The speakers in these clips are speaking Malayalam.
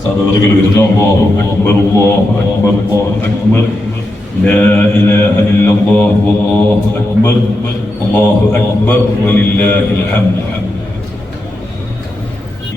സ്ഥലവലുകൾ വരുന്നു അല്ലാഹു അക്ബർ അല്ലാഹു അക്ബർ അല്ലാഹു അക്ബർ لا إله إلا الله والله أكبر الله أكبر ولله الحمد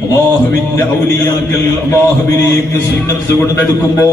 അള്ളാഹുവിന്റെ ഔലിയാക്കൽ അള്ളാഹുവിനേക്ക് സുന്നത്ത് കൊണ്ടെടുക്കുമ്പോ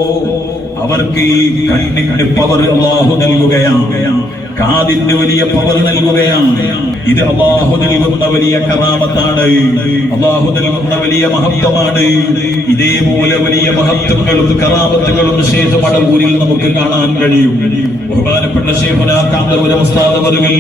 അവർക്ക് ഈ കണ്ണിന്റെ പവർ അള്ളാഹു നൽകുകയാണ് കാതിന് വലിയ പവർ നൽകുകയാണ്. ഇത് അള്ളാഹു നൽകുന്ന വലിയ കറാമത്താണ് അള്ളാഹു നൽകുന്ന വലിയ മഹത്വമാണ്. ഇതേപോലെ വലിയ മഹത്വങ്ങളും കറാമത്തുകളും ശേഷം അടവൂരിൽ നമുക്ക് കാണാൻ കഴിയും. ബഹുമാനപ്പെട്ട ശേഖനാക്കാന്തപുരം ഉസ്താദവറുകൾ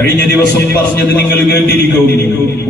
കഴിഞ്ഞ ദിവസം പറഞ്ഞത് നിങ്ങൾ കേട്ടിരിക്കും.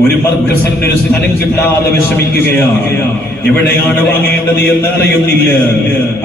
ഒരു മർക്കസിന്റെ ഒരു സ്ഥലം കിട്ടാതെ വിഷമിക്കുകയാണ്. എവിടെയാണ് വാങ്ങേണ്ടത് എന്ന് അറിയുന്നില്ല.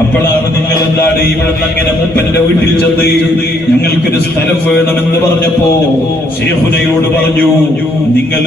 അപ്പോഴാണ് നിങ്ങൾ എന്താണ് ഇവിടെ അങ്ങനെ മുപ്പന്റെ വീട്ടിൽ ചെന്ന് ഞങ്ങൾക്കൊരു സ്ഥലം വേണമെന്ന് പറഞ്ഞപ്പോ ഷേഖുനയോട് പറഞ്ഞു നിങ്ങൾ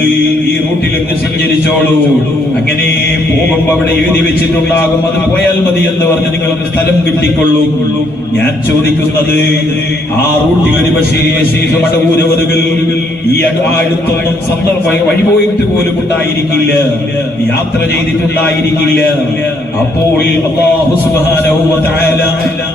ഈ റൂട്ടിലേക്ക് സഞ്ചരിച്ചോളൂ. അങ്ങനെ പോകുമ്പോ അവിടെ എഴുതി വെച്ചിട്ടുണ്ടാകും അത് പോയാൽ മതി എന്ന് പറഞ്ഞ് നിങ്ങൾക്ക് സ്ഥലം കിട്ടിക്കൊള്ളൂ. ഞാൻ ചോദിക്കുന്നത് ആ റൂട്ടിൽ ഒരു പക്ഷേ ശേഷം അടവൂരവറുകൾ ഈ അടുത്തൊന്നും സന്ദർഭം വഴിപോയിട്ട് പോലും ഉണ്ടായിരിക്കില്ല. യാത്ര ചെയ്തിട്ടുണ്ടായിരിക്കില്ല. അപ്പോൾ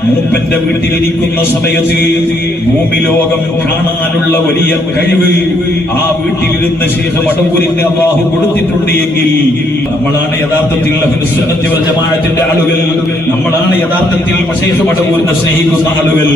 മൂപ്പന്റെ വീട്ടിലിരിക്കുന്ന സമയത്ത് ഭൂമി ലോകം കാണാനുള്ള വലിയ കഴിവ് ആ വീട്ടിലിരുന്ന ശേഷം അടവൂരിന്റെ അള്ളാഹു കൊടുത്തിട്ടുണ്ട് എങ്കിൽ നമ്മളാണ് യഥാർത്ഥത്തിൽ ജമാഅത്തിന്റെ ആളുകൾ. നമ്മളാണ് യഥാർത്ഥത്തിൽ ശേഷം അടവൂരിനെ സ്നേഹിക്കുന്ന ആളുകൾ.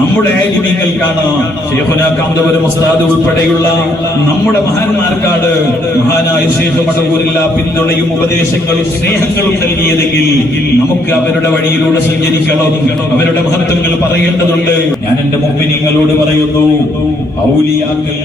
നമ്മുടെ ആയിരിക്കും കാണാം. ശേഖുന കാന്തപുരം ഉൾപ്പെടെയുള്ള നമ്മുടെ മഹാന്മാർക്കാണ് മഹാനായ ശേഷം അടവൂരില്ല പിന്തുണയും ഉപദേശങ്ങളും സ്നേഹങ്ങളും നൽകിയതെങ്കിൽ നമുക്ക് അവരുടെ വഴിയിലൂടെ സഞ്ചരിക്കണം. അവരുടെ മഹത്വങ്ങൾ പറയേണ്ടതുണ്ട്. ഞാൻ എന്റെ മുമ്പിൽ നിങ്ങളോട് പറയുന്നു ഔലിയാക്കൾ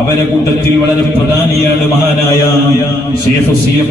അവരെ കൂട്ടത്തിൽ വളരെ പ്രധാനിയാണ് മഹാനായ ശേഖ് സി എം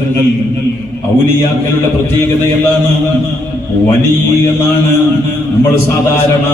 തങ്ങൾ. ഔലിയാക്കളുടെ പ്രത്യേകത എന്താണ്? വലിയ എന്നാണ്. നമ്മൾ സാധാരണ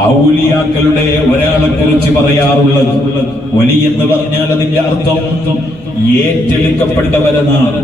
ഔലിയാക്കളുടെ ഒരാളെ കുറിച്ച് പറയാറുള്ളത്. വലി എന്ന് പറഞ്ഞാൽ അതിന്റെ അർത്ഥം ഏറ്റെടുക്കപ്പെട്ടവരെന്നാണ്.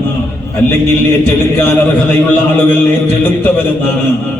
അല്ലെങ്കിൽ ഏറ്റെടുക്കാൻ അർഹതയുള്ള ആളുകൾ ഏറ്റെടുത്തവരെന്നാണ്.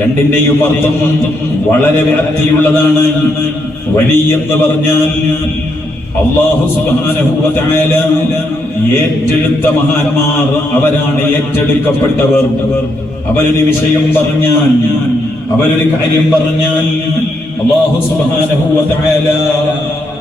രണ്ടിന്റെയും അർത്ഥം വളരെ വ്യാപ്തിയുള്ളതാണ് വലിയ എന്ന് പറഞ്ഞാൽ അള്ളാഹു തആല ഏറ്റെടുത്ത മഹാന്മാർ അവരാണ് ഏറ്റെടുക്കപ്പെട്ടവർ. അവരൊരു വിഷയം പറഞ്ഞാൽ അവരൊരു കാര്യം പറഞ്ഞാൽ അള്ളാഹു തആല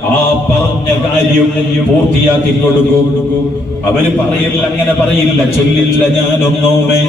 ആ പറഞ്ഞ കാര്യം പൂർത്തിയാക്കി കൊടുക്കും. അവർ പറയില്ല അങ്ങനെ പറയില്ല. ചൊല്ലില്ല ഞാനൊന്നോമേ.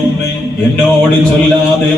എന്നോട് ചൊല്ലാതെ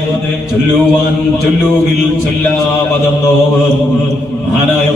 ചൊല്ലുവാൻ ചൊല്ലുവിൽ ചൊല്ലാമതെന്നോ മഹാനായ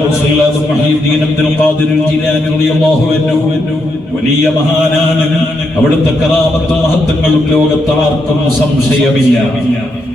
വലിയ മഹാനാണ്. അവിടുത്തെ കറാമത്തും മഹത്വങ്ങളും ലോകത്താർക്കും സംശയമില്ല.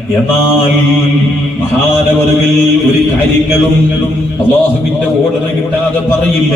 എന്നാൽ മഹാനവറുകൾ ഒരു കാര്യങ്ങളും അള്ളാഹുവിന്റെ ഓർഡർ കിട്ടാതെ പറയില്ല.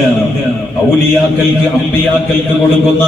ഔലിയാക്കൽക്ക് അമ്പിയാക്കൽക്ക് കൊടുക്കുന്ന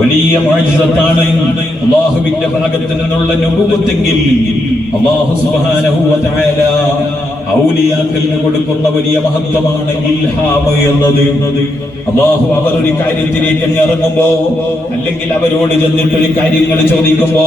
വലിയ മാജിതത്താണ് അള്ളാഹുവിന്റെ ഭാഗത്ത് നിന്നുള്ള നുകുത്തെങ്കിൽ അള്ളാഹു തആല ഔലിയാക്കലിന് കൊടുക്കുന്ന വലിയ മഹത്വമാണ് ഇൽഹാമ് എന്നത്. അള്ളാഹു അവർ ഒരു കാര്യത്തിലേക്ക് ഇറങ്ങുമ്പോ അല്ലെങ്കിൽ അവരോട് ചെന്നിട്ട് ഒരു കാര്യങ്ങൾ ചോദിക്കുമ്പോ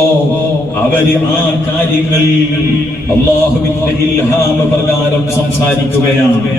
അവർ ആ കാര്യങ്ങൾ അള്ളാഹുവിന്റെ ഇൽഹാമ പ്രകാരം സംസാരിക്കുകയാണ്.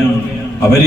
അവർ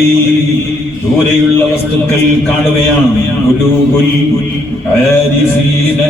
ദൂരെയുള്ള വസ്തുക്കൾ കാണുകയാണ്. ഗുരു ആരിഫീന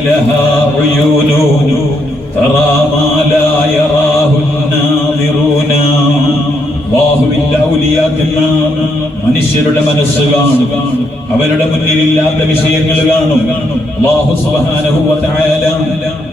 അള്ളാഹുവിന്റെ ഔലിയാക്കുന്ന മനുഷ്യരുടെ മനസ്സ് കാണും അവരുടെ മുന്നിലില്ലാത്ത വിഷയങ്ങൾ കാണും അള്ളാഹു സുബ്ഹാനഹു വ തആല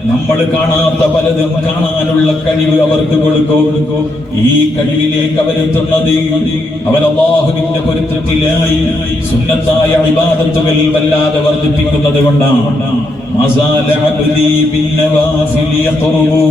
നമ്മൾ കാണാത്ത പലതും കാണാനുള്ള കഴിവ് അവർക്ക് കൊടുക്കും ഈ കഴിവിലേക്ക് അവരെത്തുന്നത് അവർ അള്ളാഹുവിന്റെ പൊരുത്തത്തിലായി സുന്നത്തായ ഇബാദത്തുകൾ വല്ലാതെ വർദ്ധിപ്പിക്കുന്നത് കൊണ്ടാണ് മസാല അബ്ദി ബിന്നവാഫിൽ യഖറുബു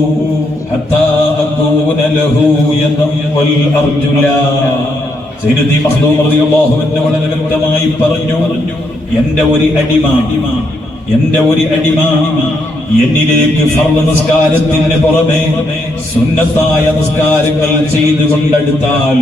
حتى أكون له يدا والأرجلا വളരെ വ്യക്തമായി പറഞ്ഞു എന്റെ ഒരു അടിമ എന്റെ ഒരു അടിമ എന്നിലേക്ക് ഫർൾ നിസ്കാരത്തിന് പുറമെ സുന്നത്തായ നിസ്കാരങ്ങൾ ചെയ്തുകൊണ്ടെടുത്താൽ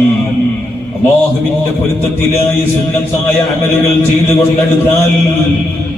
അള്ളാഹുവിന്റെ പൊരുത്തത്തിലായി സുന്നത്തായ അമലുകൾ ചെയ്തുകൊണ്ടെടുത്താൽ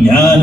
ഞാൻ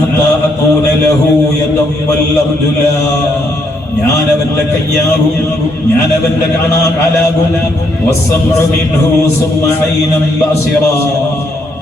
ഞാൻ അവന്റെ കയ്യാകും ഞാൻ അവന്റെ കാണാ കാലാകും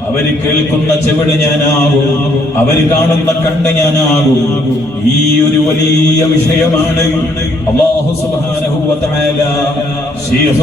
അവർ കേൾക്കുന്ന ചെവിട് ഞാനാകും അവർ കാണുന്ന കണ്ണ് ഞാനാകും. ഈ ഒരു വലിയ വിഷയമാണ് അള്ളാഹു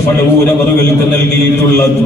മടവൂർ അവർക്ക് നൽകിയിട്ടുള്ളത്.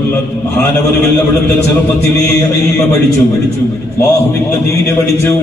മഹാനവറുകൾ അവിടുത്തെ ചെറുപ്പത്തിലേ ഇൽമ പഠിച്ചു. പഠിച്ചു ബാഹുവിന്റെ ദീന് പഠിച്ചു.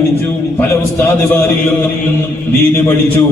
പല ഉസ്താദുമാരിൽ നിന്നും ദീന് പഠിച്ചു.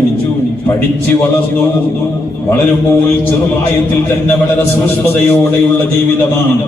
പഠിച്ച് വളർന്നു വളരുമ്പോൾ ചെറുപ്രായത്തിൽ തന്നെ വളരെ സൂക്ഷ്മതയോടെയുള്ള ജീവിതമാണ്.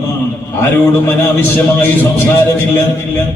ആരോടും അനാവശ്യമായി സംസാരമില്ല.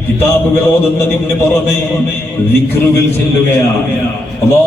കിതാബുകൾ ഓതുന്നതിന് പുറമെ ചെല്ലുകയാണ്. അള്ളാഹുവിന്റെ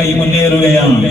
പൊരുത്തത്തിലെയായി മുന്നേറുകയാണ്.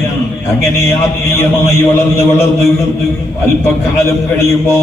അങ്ങനെ ആത്മീയമായി വളർന്ന് വളർന്ന് അല്പകാലം കഴിയുമ്പോ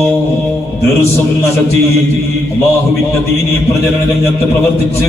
ദർശം നടത്തി അള്ളാഹുവിന്റെ ദീനി പ്രചരണ രംഗത്ത് പ്രവർത്തിച്ച്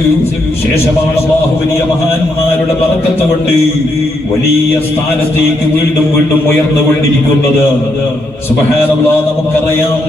ശേഷമാണ് അള്ളാഹു വലിയ മഹാന്മാരുടെ പറക്കത്ത് കൊണ്ട് വലിയ സ്ഥാനത്തേക്ക് വീണ്ടും വീണ്ടും ഉയർന്നുകൊണ്ടിരിക്കുന്നത്. സുബഹാനല്ലാ നമുക്കറിയാം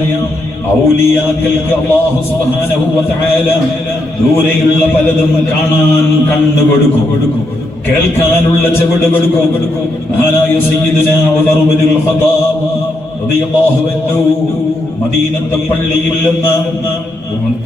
ഔലിയാക്കൾക്ക് അള്ളാഹു സുബ്ഹാനഹു വ തആല ദൂരെയുള്ള പലതും കാണാൻ കണ്ണു കൊടുക്കും കേൾക്കാനുള്ള മഹാനായ മദീനത്തെ പള്ളിയിൽ നിന്ന്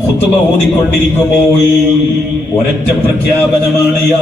ഖുത്ബ ഓതിക്കൊണ്ടിരിക്കുമ്പോൾ ഒരൊറ്റ പ്രഖ്യാപനമാണ് യാ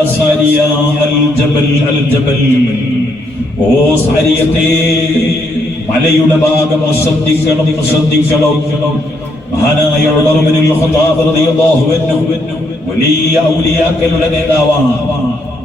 ജബൽ അൽ ജബൽ. ഓ സാരിയത്തെ മലയുടെ ഭാഗം ശ്രദ്ധിക്കണം ശ്രദ്ധിക്കണം. മഹാനായ ഉമർ വലിയ ഔലിയാക്കളുടെ നേതാവാണ്.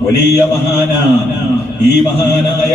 വലിയ മഹാനാണ് ഈ മഹാനായ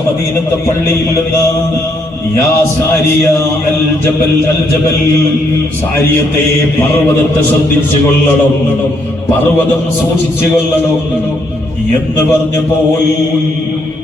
മദീനത്തെ പള്ളിയിൽ നിന്ന് സാരിയത്തെ പർവതത്തെ ശ്രദ്ധിച്ചു കൊള്ളണം പർവതം സൂക്ഷിച്ചു കൊള്ളണം എന്ന് പറഞ്ഞപ്പോൾ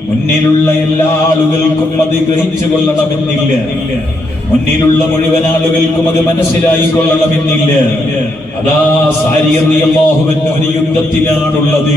മുന്നിലുള്ള എല്ലാ ആളുകൾക്കും അത് ഗ്രഹിച്ചു കൊള്ളണമെന്നില്ല. മുന്നിലുള്ള മുഴുവൻ ആളുകൾക്കും അത് മനസ്സിലായിക്കൊള്ളണമെന്നില്ല അതാ സാരിയറിയാഹുവന്റെ ഒരു യുദ്ധത്തിലാണുള്ളത്.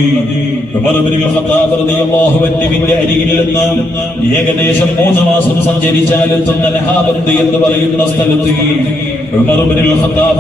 റളിയല്ലാഹുവിന്റെ അരികിൽ നിന്ന് ഏകദേശം മൂന്ന് മാസം സഞ്ചരിച്ചാലെത്തുന്ന ലഹാബന്ത് എന്ന് പറയുന്ന സ്ഥലത്ത്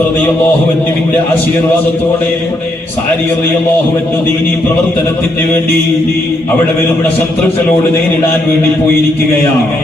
റളിയല്ലാഹുവിന്റെ ആശീർവാദത്തോടെ സാരി റളിയല്ലാഹുവിന്റെ ദീനി പ്രവർത്തനത്തിന് വേണ്ടി അവിടെ വരുന്ന ശത്രുക്കളോട് നേരിടാൻ വേണ്ടി പോയിരിക്കുകയാണ്.